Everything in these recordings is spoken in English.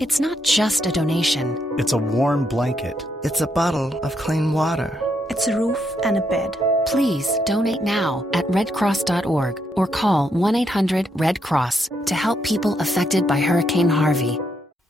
It's not just a donation. It's a warm blanket. It's a bottle of clean water. It's a roof and a bed. Please donate now at redcross.org or call 1 800 Red Cross to help people affected by Hurricane Harvey.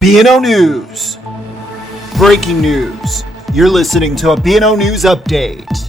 BNO News. Breaking news. You're listening to a BNO News update.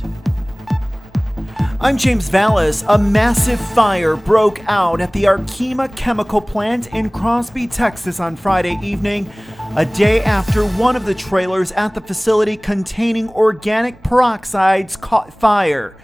I'm James Valles. A massive fire broke out at the Arkema chemical plant in Crosby, Texas on Friday evening, a day after one of the trailers at the facility containing organic peroxides caught fire.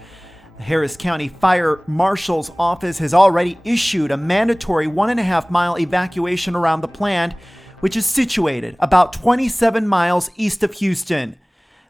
The Harris County Fire Marshal's office has already issued a mandatory one and a half mile evacuation around the plant, which is situated about 27 miles east of Houston.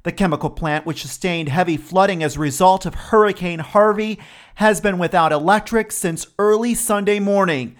The chemical plant, which sustained heavy flooding as a result of Hurricane Harvey, has been without electric since early Sunday morning.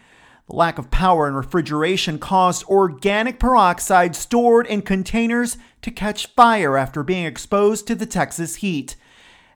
The lack of power and refrigeration caused organic peroxide stored in containers to catch fire after being exposed to the Texas heat.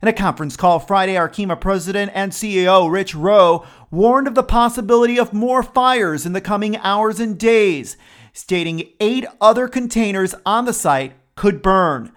In a conference call Friday, Arkema president and CEO Rich Rowe warned of the possibility of more fires in the coming hours and days, stating eight other containers on the site could burn.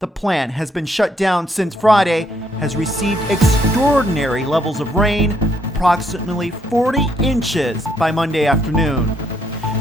The plant has been shut down since Friday, has received extraordinary levels of rain, approximately 40 inches by Monday afternoon.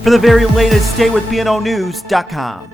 For the very latest, stay with BNOnews.com.